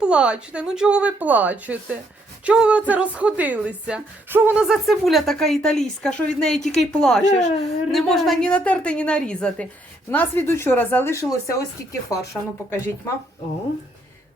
плачете? Ну чого ви плачете? Чого ви оце розходилися? Що воно за цибуля така італійська, що від неї тільки й плачеш? Не можна ні натерти, ні нарізати. У нас від учора залишилося ось скільки фарша. Ну покажіть, ма. О,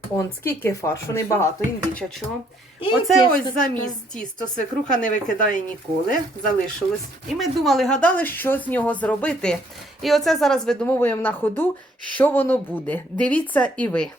Он скільки фаршу, небагато, індичачого. Оце ось замість тісто свекруха не викидає ніколи, залишилось. І ми думали, гадали, що з нього зробити. І оце зараз видумовуємо на ходу, що воно буде. Дивіться і ви.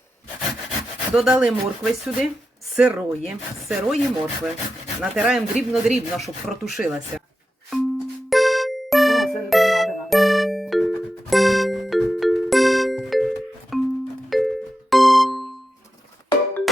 Додали моркви сюди, сирої, сирої моркви. Натираємо дрібно-дрібно, щоб протушилася.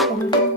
Thank це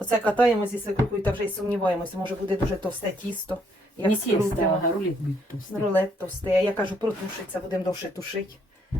Оце катаємо зі свекрухою та вже й сумніваємося, може буде дуже товсте тісто. Як Не скрутимо. а рулет будет толстый. Рулет товстий, а я кажу, протушиться, будемо довше тушити.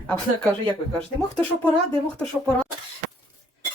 А вона каже, як ви кажете, мо хто що порадить, мо хто що порадить.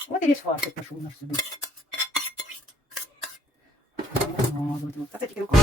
Вот и весь фарш пошел наш сюда. Вот, вот, вот. А це тільки рукою.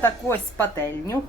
Взяли ось пательню.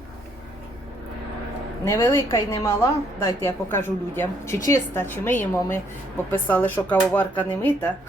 Невелика і не мала. Дайте я покажу людям. Чи чиста, чи миємо. Ми пописали, що кавоварка не мита.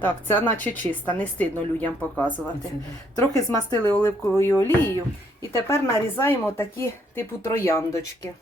Так, це наче чиста, не стидно людям показувати. Трохи змастили оливковою олією і тепер нарізаємо такі типу трояндочки.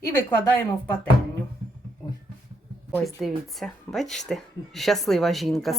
І викладаємо в пательню. Ось дивіться, бачите? Щаслива жінка.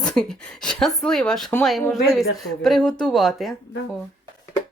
Щаслива, що має можливість приготувати. О.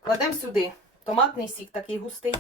Кладемо сюди томатний сік такий густий,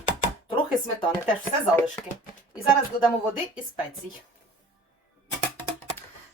трохи сметани, теж все залишки. І зараз додамо води і спецій.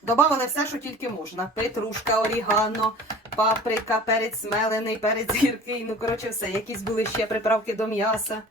Добавили все, що тільки можна. Петрушка, орігано, паприка, перець смелений, перець гіркий. Ну, коротше, все. Якісь були ще приправки до м'яса.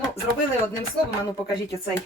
Ну, зробили одним словом, а ну покажіть оцей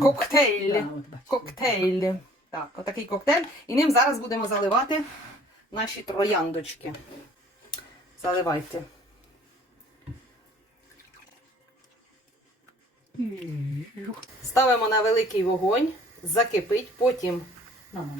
коктейль. Коктейль. Так, отакий коктейль. І ним зараз будемо заливати наші трояндочки. Заливайте. Ставимо на великий вогонь, закипить, потім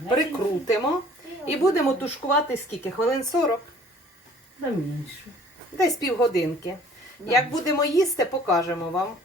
прикрутимо і будемо тушкувати скільки? Хвилин 40, Да меньше. десь півгодинки. Як будемо їсти, покажемо вам.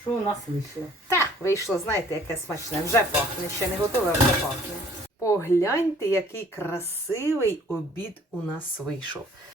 Що у нас вийшло? Та, вийшло, знаєте, яке смачне. Вже пахне, ще не готове, вже пахне. Погляньте, який красивий обід у нас вийшов.